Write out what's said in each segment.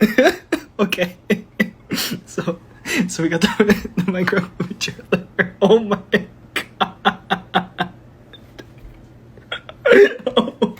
okay. so, so we got the, the microphone trailer. Oh my god. Oh,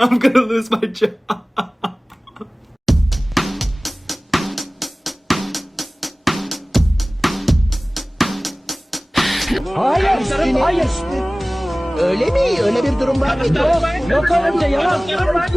I'm gonna lose my job. Hayır, hayır. Öyle mi? Öyle bir durum var mıydı? Yok, yok öyle şey. Yalan. Yalan.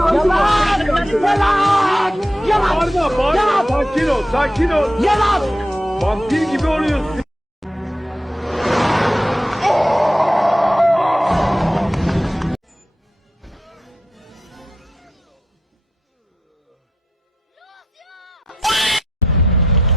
Yalan. Yalan. Bağırma, bağırma. Sakin ol, sakin ol. Yalan. Vampir gibi oluyorsun.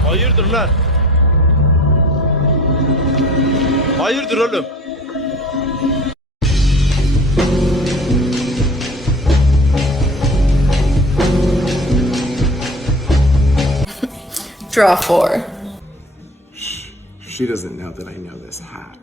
Hayırdır lan? Hayırdır oğlum? Draw four. She doesn't know that I know this hack.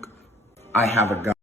I have a gun.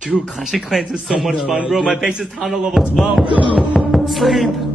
Dude, Clash of Clans is so much fun, bro. My base is down to level 12. Sleep.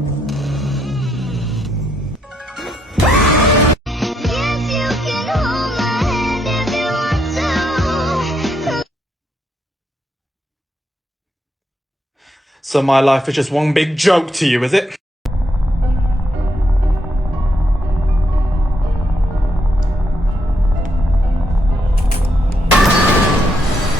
So my life is just one big joke to you, is it?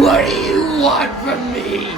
What do you want from me?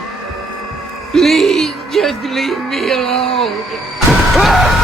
Please just leave me alone.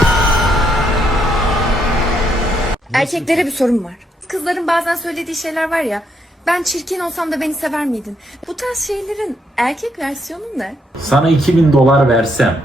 Erkeklere bir sorun var. Kızların bazen söylediği şeyler var ya. Ben çirkin olsam da beni sever miydin? Bu tarz şeylerin erkek versiyonu ne? Sana 2000 dolar versem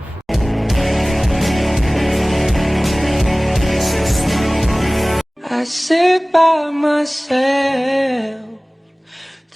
I sit by myself,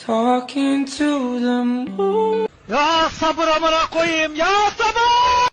talking to the moon. Ya sabır amına koyayım, ya sabır!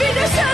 Bir de sen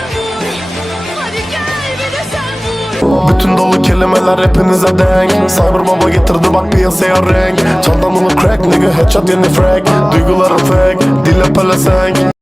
vur. Bütün dolu kelimeler hepinize denk. Cyber baba getirdi bak piyasaya renk. Çantamını crack nigga headshot yeni frag. Duygularım fake dille pelesenk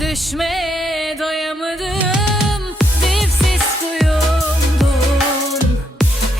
Düşmeye doyamadım. Dipsiz kuyumdun.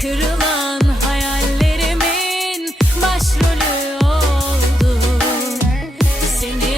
Kırılan hayallerimin Başrolü oldun. Seni.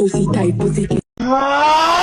Teşekkür ederim. Can't read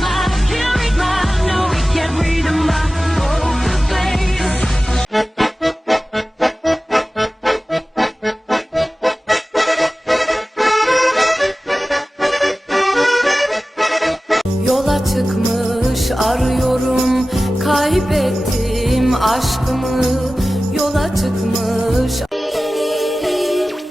my, can't read my, no, we can't read my poker face.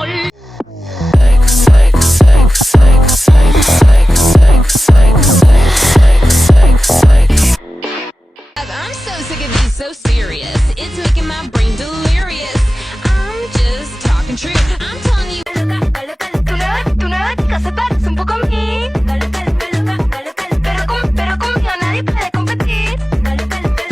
我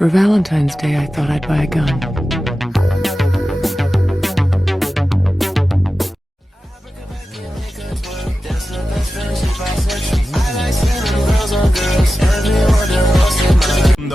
For Valentine's Day, I thought I'd buy a gun.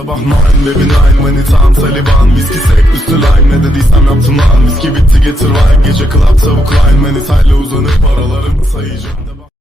Bahman ve Benign Manitam Taliban. Viski sek üstü lime Ne dediysem yaptım lan. Viski bitti getir wine Gece club tavuk line. Manitayla uzanıp paralarımı sayacağım.